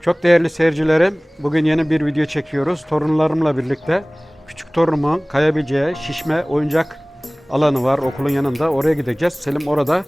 Çok değerli seyircilerim, bugün yeni bir video çekiyoruz. Torunlarımla birlikte küçük torunumun kayabileceği şişme oyuncak alanı var okulun yanında. Oraya gideceğiz. Selim orada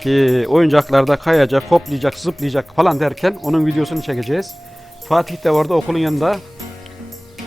ki oyuncaklarda kayacak, hoplayacak, zıplayacak falan derken onun videosunu çekeceğiz. Fatih de orada okulun yanında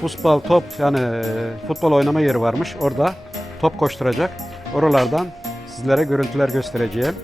futbol, top yani e, futbol oynama yeri varmış. Orada top koşturacak. Oralardan sizlere görüntüler göstereceğim.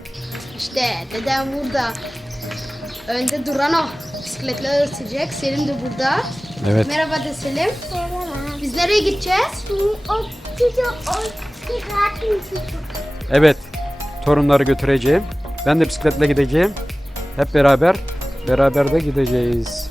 İşte dedem burada. Önde duran o. Bisikletle ısıtacak. Selim de burada. Evet. Merhaba de Selim. Biz nereye gideceğiz? Evet, torunları götüreceğim. Ben de bisikletle gideceğim. Hep beraber, beraber de gideceğiz.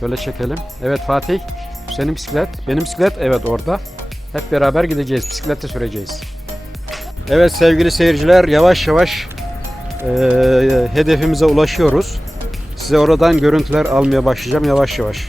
Şöyle çekelim. Evet Fatih, senin bisiklet. Benim bisiklet, evet orada. Hep beraber gideceğiz, bisiklette süreceğiz. Evet sevgili seyirciler, yavaş yavaş eee, hedefimize ulaşıyoruz. Size oradan görüntüler almaya başlayacağım yavaş yavaş.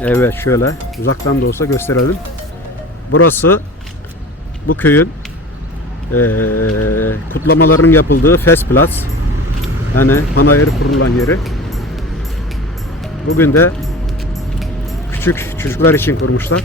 Evet şöyle uzaktan da olsa gösterelim. Burası bu köyün eee kutlamaların yapıldığı Festplatz. Yani panayır kurulan yeri. Bugün de küçük çocuklar için kurmuşlar.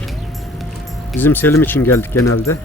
Bizim Selim için geldik genelde.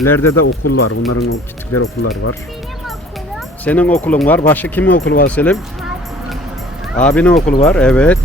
İleride de okul var. Bunların gittikleri okullar var. Senin okulun var. Başka kimin okulu var Selim? Abinin okulu var. Evet.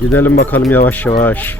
Gidelim bakalım yavaş yavaş.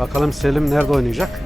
Bakalım Selim nerede oynayacak?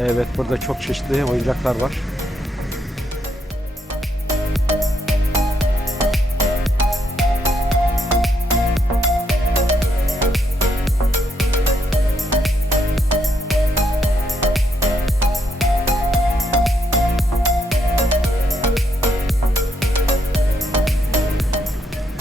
Evet burada çok çeşitli oyuncaklar var.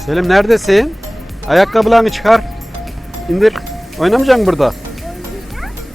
Selim neredesin? Ayakkabılarını çıkar. İndir. Oynamayacak mısın burada?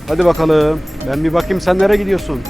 Hadi bakalım. Ben bir bakayım sen nereye gidiyorsun?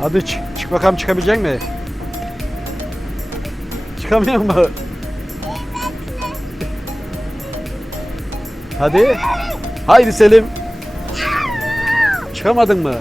Hadi çık, çık bakalım çıkabilecek mi? Çıkamıyor mu? Hadi. Haydi Selim. Çıkamadın mı?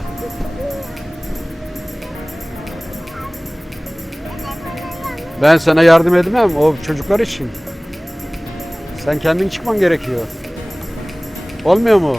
Ben sana yardım edemem. O çocuklar için. Sen kendin çıkman gerekiyor. Olmuyor mu?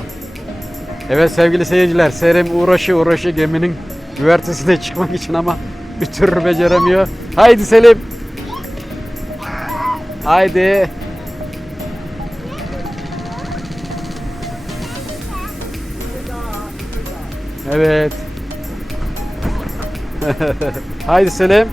Evet sevgili seyirciler, Serim uğraşı uğraşı geminin güvertesine çıkmak için ama bir türlü beceremiyor. Haydi Selim. Haydi. Evet. Haydi Selim.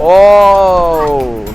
Oo.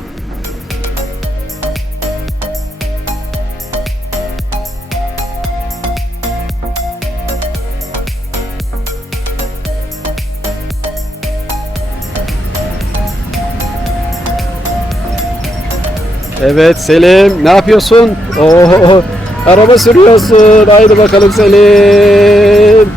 Evet Selim ne yapıyorsun? Oo, araba sürüyorsun. Haydi bakalım Selim.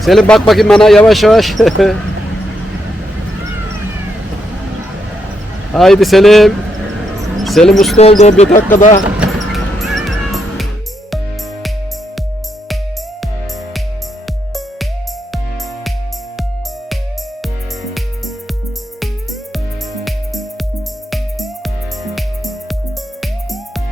Selim bak bakayım bana yavaş yavaş. Haydi Selim. Selim usta oldu bir dakikada.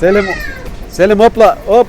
Selim Selim hopla hop.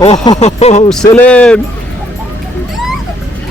Oh Selim.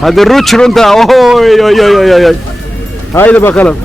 Hadi ruç runta. Oy oy oy oy oy. Haydi bakalım.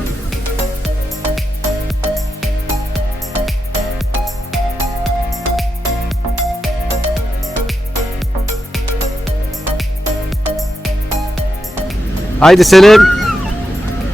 Haydi Selim.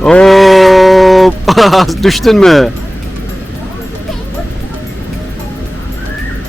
Oo, düştün mü?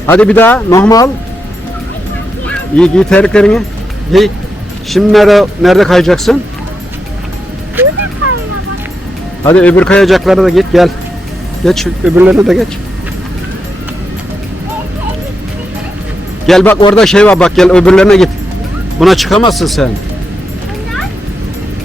Hadi bir daha normal. İyi giy terliklerini. Giy. Şimdi nerede nerede kayacaksın? Hadi öbür kayacaklara da git gel. Geç öbürlerine de geç. Gel bak orada şey var bak gel öbürlerine git. Buna çıkamazsın sen.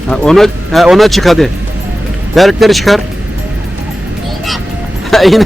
Ha, ona ha, ona çık hadi. Terlikleri çıkar. Yine.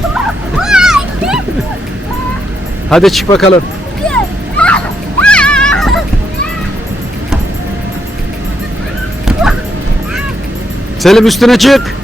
hadi çık bakalım. Selim üstüne çık.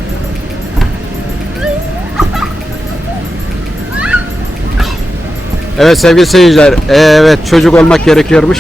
Evet sevgili seyirciler. Evet çocuk olmak gerekiyormuş.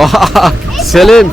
Oha! Selim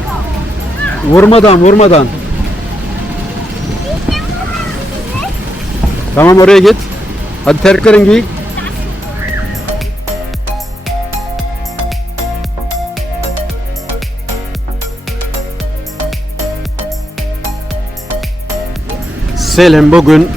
vurmadan vurmadan. Tamam oraya git. Hadi terliklerini giy. Selim bugün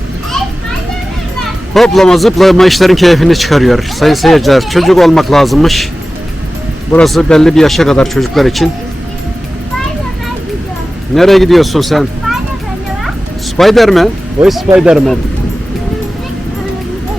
hoplama zıplama işlerin keyfini çıkarıyor. Sayın seyirciler çocuk olmak lazımmış. Burası belli bir yaşa kadar çocuklar için. Nereye gidiyorsun sen? Spiderman? Boy Spiderman.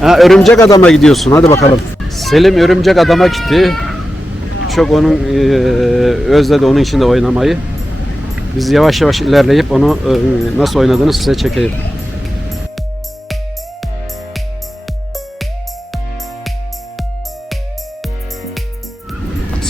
Ha, örümcek adama gidiyorsun. Hadi bakalım. Selim örümcek adama gitti. Çok onun eee, özledi onun içinde oynamayı. Biz yavaş yavaş ilerleyip onu eee, nasıl oynadığını size çekeyim.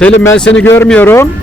Selim ben seni görmüyorum.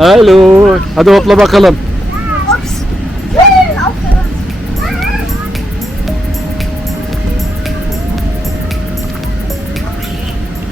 Alo. Hadi hopla bakalım.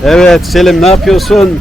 Evet Selim ne yapıyorsun?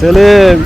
Selim.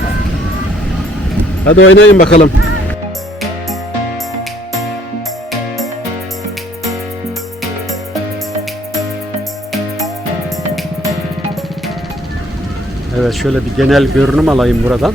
Hadi oynayın bakalım. Evet şöyle bir genel görünüm alayım buradan.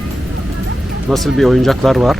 Nasıl bir oyuncaklar var?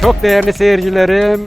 Çok değerli seyircilerim,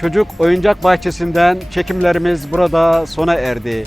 çocuk oyuncak bahçesinden çekimlerimiz burada sona erdi.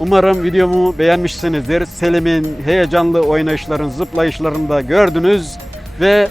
Umarım videomu beğenmişsinizdir. Selim'in heyecanlı oynayışlarını, zıplayışlarını da gördünüz ve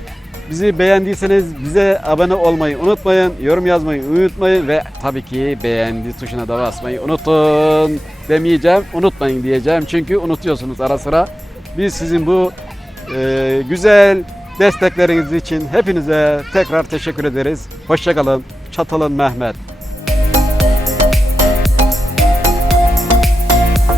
bizi beğendiyseniz bize abone olmayı unutmayın, yorum yazmayı unutmayın ve tabii ki beğendi tuşuna da basmayı unutun demeyeceğim, unutmayın diyeceğim çünkü unutuyorsunuz ara sıra. Biz sizin bu e, güzel destekleriniz için hepinize tekrar teşekkür ederiz. Hoşçakalın. Çatalın Mehmet.